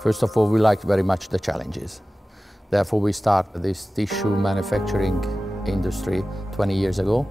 First of all, we like very much the challenges. Therefore, we started this tissue manufacturing industry 20 years ago.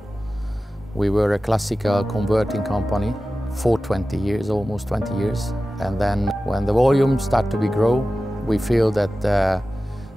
We were a classical converting company for 20 years, almost 20 years. And then when the volume start to be grow, we feel that uh,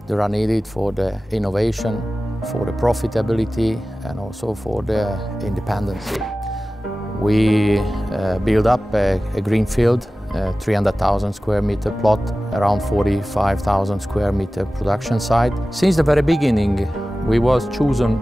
they are needed for the innovation, for the profitability, and also for the independence. We uh, build up a, a Uh, greenfield, 300,000 square meter plot, around 45,000 square meter production site. Since the very beginning, we was chosen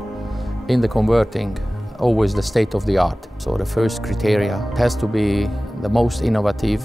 in the converting always the state of the art. So the first criteria has to be the most innovative,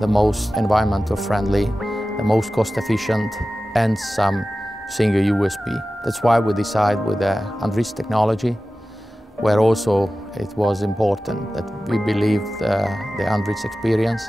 the most environmental friendly, the most cost efficient, and some single USP. That's why we decide with the Andritz technology, where also it was important that we believed uh, the Andritz experience.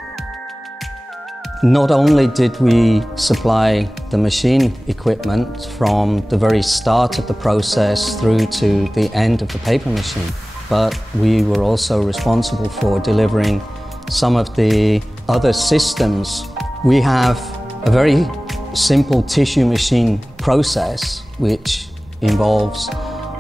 Not only did we supply the machine equipment from the very start of the process through to the end of the paper machine, but we were also responsible for delivering some of the other systems. We have a very simple tissue machine process which involves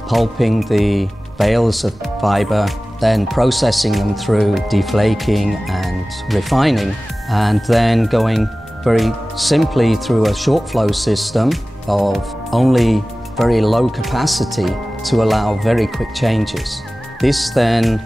pulping the bales of fibre, then processing them through deflaking and refining and then going very simply through a short flow system of only very low capacity to allow very quick changes. This then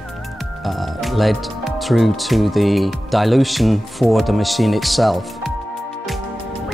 uh, led through to the dilution for the machine itself.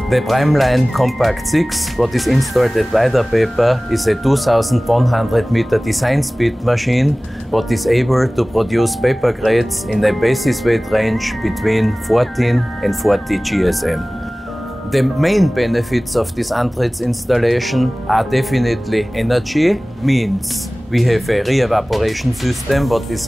The Primeline Compact 6, what is installed at Vajda Paper, is a 2100 meter design speed machine, what is able to produce paper grades in a basis weight range between 14 and 40 GSM. The main benefits of this Andritz installation are definitely energy, means we have a re-evaporation system what is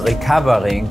recovering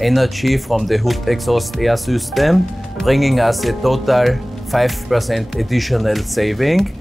energy from the hood exhaust air system, bringing us a total 5% additional saving.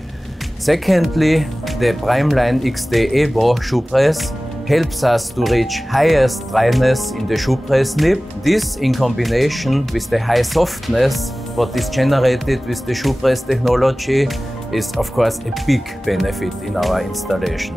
Secondly, the Primeline XT Evo shoe press helps us to reach highest dryness in the shoe press nip. This in combination with the high softness what is generated with the shoe press technology is of course a big benefit in our installation.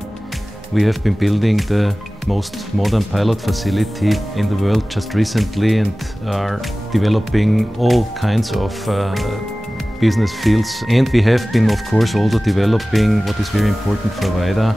We have been building the most modern pilot facility in the world just recently and are developing all kinds of uh, business fields. And we have been, of course, also developing what is very important for Vajda,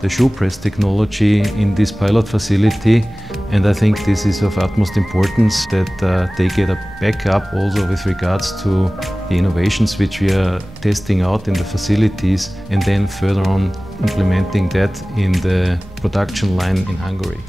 the shoe press technology in this pilot facility. And I think this is of utmost importance that uh, they get a backup also with regards to the innovations which we are testing out in the facilities and then further on implementing that in the production line in Hungary.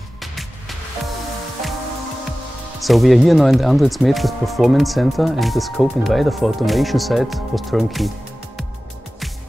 So we are here now in the Andritz Metris Performance Center and the scope in for automation side was turnkey.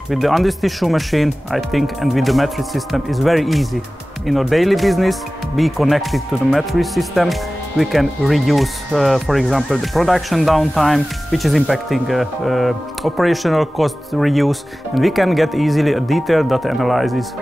With the Andritz tissue machine, I think, and with the Metris system, is very easy. In our daily business, be connected to the Metris system. We can reduce, uh, for example, the production downtime, which is impacting uh, uh, operational cost reduce, and we can get easily a detailed data analysis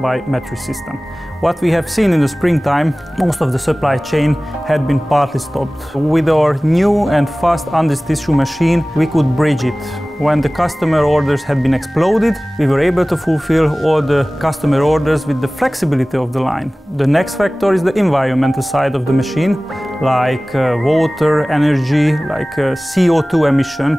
by Metris system. What we have seen in the springtime, most of the supply chain had been partly stopped. With our new and fast Andritz tissue machine, we could bridge it. When the customer orders had been exploded, we were able to fulfill all the customer orders with the flexibility of the line. The next factor is the environmental side of the machine, like uh, water, energy, like uh, CO2 emission,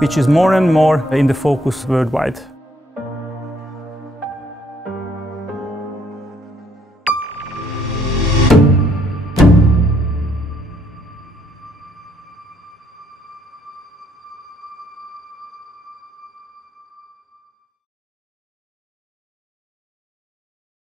which is more and more in the focus worldwide.